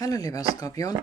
Hallo lieber Skorpion,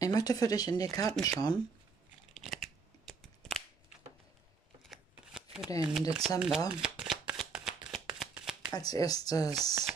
ich möchte für dich in die Karten schauen. Für den Dezember. Als erstes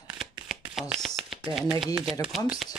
aus der Energie, der du kommst,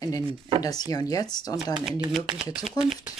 in, den, in das Hier und Jetzt und dann in die mögliche Zukunft.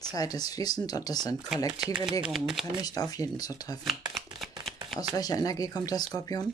Zeit ist fließend und das sind kollektive Legungen, kann nicht auf jeden zutreffen. Aus welcher Energie kommt der Skorpion?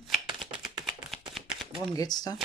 Worum geht's da?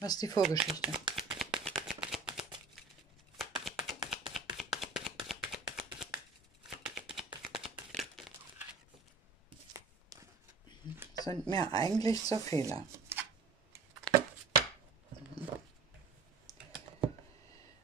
Was ist die Vorgeschichte? Sind mir eigentlich so Fehler.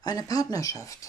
Eine Partnerschaft.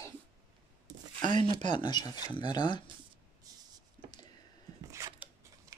Eine Partnerschaft haben wir da.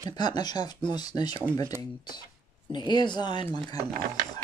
Eine Partnerschaft muss nicht unbedingt eine Ehe sein. Man kann auch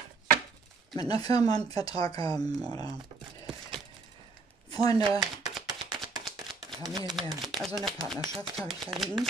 mit einer Firma einen Vertrag haben oder Freunde, Familie. Also eine Partnerschaft habe ich da liegen.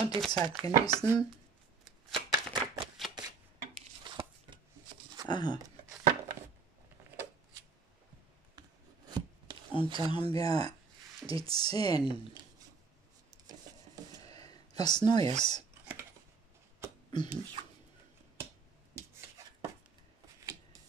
Und die Zeit genießen. Aha. Und da haben wir die 10. Was Neues. Mhm.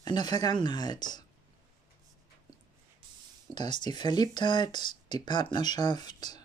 In der Vergangenheit. Da ist die Verliebtheit, die Partnerschaft.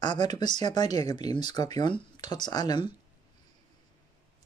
Aber du bist ja bei dir geblieben, Skorpion, trotz allem.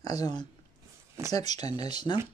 Also selbstständig, ne?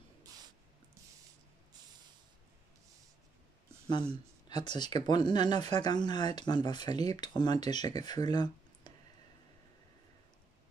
Man hat sich gebunden in der Vergangenheit, man war verliebt, romantische Gefühle.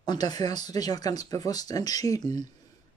Und dafür hast du dich auch ganz bewusst entschieden.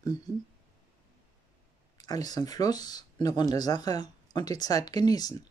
Mhm. Alles im Fluss, eine runde Sache und die Zeit genießen.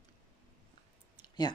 Ja,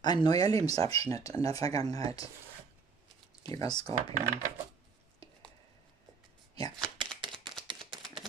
ein neuer Lebensabschnitt in der Vergangenheit, lieber Skorpion. Ja.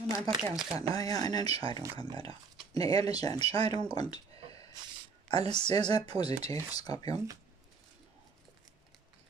Und ein paar Klärungskarten. Ah ja, eine Entscheidung haben wir da. Eine ehrliche Entscheidung und alles sehr, sehr positiv, Skorpion.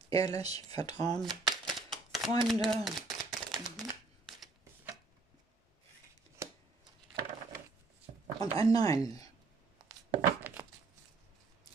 Ehrlich, Vertrauen, Freunde, und ein Nein.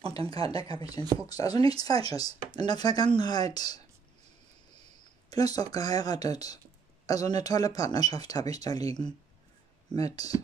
Und am Kartendeck habe ich den Fuchs. Also nichts Falsches. In der Vergangenheit. Hast auch geheiratet. Also eine tolle Partnerschaft habe ich da liegen. Mit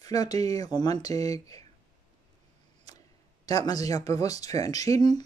Flirty, Romantik. Da hat man sich auch bewusst für entschieden.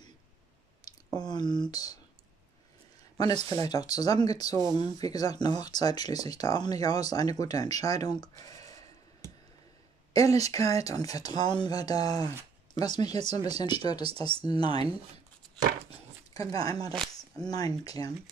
Und man ist vielleicht auch zusammengezogen. Wie gesagt, eine Hochzeit schließe ich da auch nicht aus. Eine gute Entscheidung. Ehrlichkeit und Vertrauen war da. Was mich jetzt so ein bisschen stört, ist das Nein. Können wir einmal das Nein klären?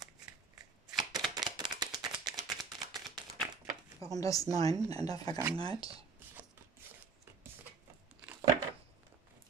Warum das Nein in der Vergangenheit?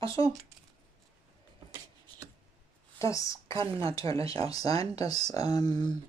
Ach so. Das kann natürlich auch sein, dass ähm,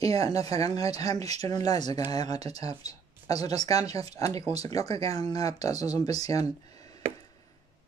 ihr in der Vergangenheit heimlich still und leise geheiratet habt. Also das gar nicht oft an die große Glocke gehangen habt. Also so ein bisschen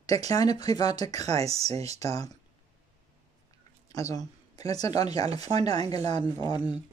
der kleine private Kreis sehe ich da. Also vielleicht sind auch nicht alle Freunde eingeladen worden.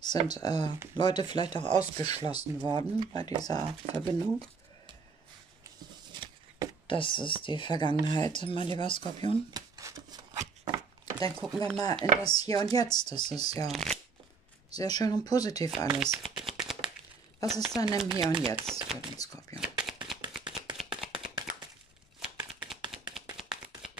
Sind äh, Leute vielleicht auch ausgeschlossen worden bei dieser Verbindung. Das ist die Vergangenheit, mein lieber Skorpion. Dann gucken wir mal in das Hier und Jetzt. Das ist ja sehr schön und positiv alles. Was ist dann im Hier und Jetzt für den Skorpion?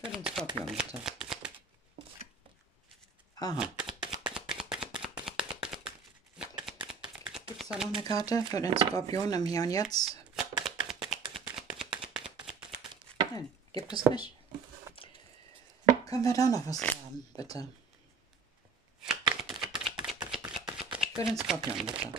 Für den Skorpion bitte. Aha. Gibt es da noch eine Karte für den Skorpion im Hier und Jetzt? Nein, gibt es nicht. Können wir da noch was haben, bitte? Für den Skorpion bitte.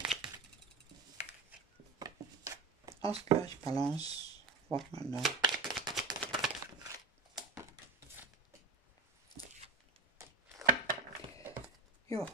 Ausgleich, Balance, Wochenende. Jo.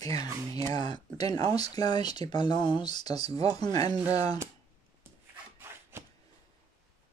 Wir haben hier den Ausgleich, die Balance, das Wochenende.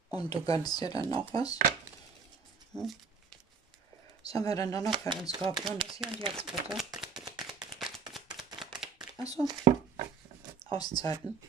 Und du gönnst dir dann auch was? Hm? Was haben wir denn da noch für den Skorpion? Das hier und jetzt bitte. Achso. Auszeiten.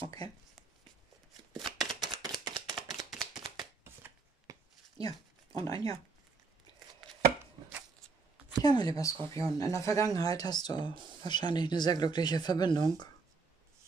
Okay. Ja, und ein Jahr. Ja, mein lieber Skorpion, in der Vergangenheit hast du wahrscheinlich eine sehr glückliche Verbindung.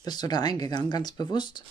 Bist du da eingegangen, ganz bewusst?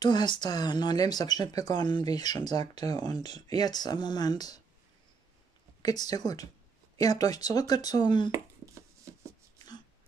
Du hast da einen neuen Lebensabschnitt begonnen, wie ich schon sagte, und jetzt im Moment geht's dir gut. Ihr habt euch zurückgezogen.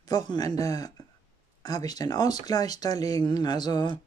Wochenende habe ich den Ausgleich da liegen, also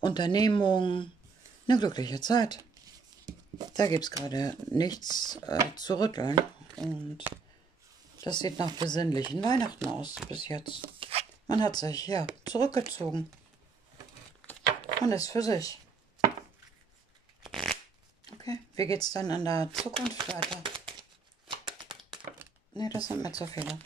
Unternehmung, eine glückliche Zeit. Da gibt es gerade nichts äh, zu rütteln. Und das sieht nach besinnlichen Weihnachten aus bis jetzt. Man hat sich, ja, zurückgezogen. Man ist für sich. Okay, wie geht's dann in der Zukunft weiter? Ne, das sind mir zu viele.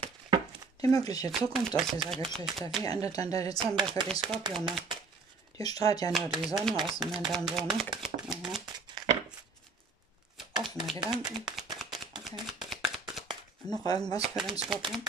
Die mögliche Zukunft aus dieser Geschichte. Wie endet dann der Dezember für die Skorpione? Die strahlt ja nur die Sonne aus dem Hintern so, ne? Mhm. Offene Gedanken. Okay. Noch irgendwas für den Skorpion?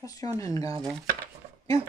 Passion, Hingabe. Ja.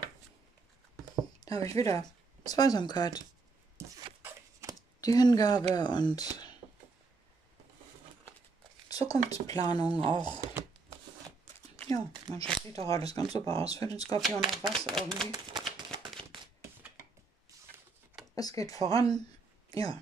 Da habe ich wieder Zweisamkeit. Die Hingabe und Zukunftsplanung auch. Ja, Mensch, sieht doch alles ganz super aus für den Skorpion. Noch was irgendwie. Es geht voran. Ja.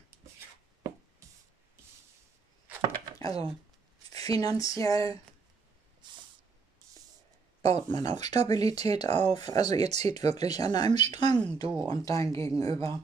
Also finanziell baut man auch Stabilität auf. Also ihr zieht wirklich an einem Strang, du und dein Gegenüber.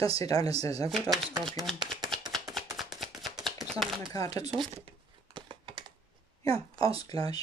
Das sieht alles sehr, sehr gut aus, Skorpion. Gibt es noch eine Karte zu? Ja, Ausgleich.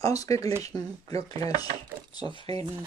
Ausgeglichen, glücklich, zufrieden.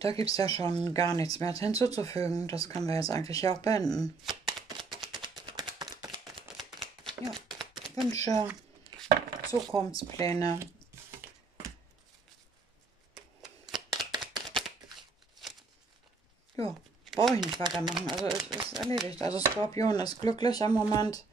Da gibt es ja schon gar nichts mehr hinzuzufügen. Das können wir jetzt eigentlich auch beenden. Ja, Wünsche, Zukunftspläne. Ja, brauche ich nicht weitermachen. Also es ist erledigt. Also Skorpion ist glücklich am Moment.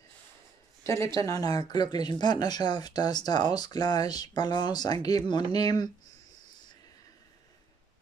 Der lebt in einer glücklichen Partnerschaft. Da ist der Ausgleich, Balance, ein Geben und Nehmen.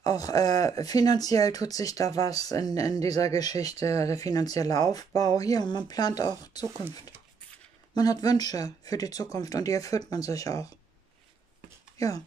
Auch äh, finanziell tut sich da was in, in dieser Geschichte, der finanzielle Aufbau. Hier, und man plant auch Zukunft. Man hat Wünsche für die Zukunft und die erfüllt man sich auch. Ja,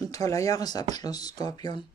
ein toller Jahresabschluss, Skorpion.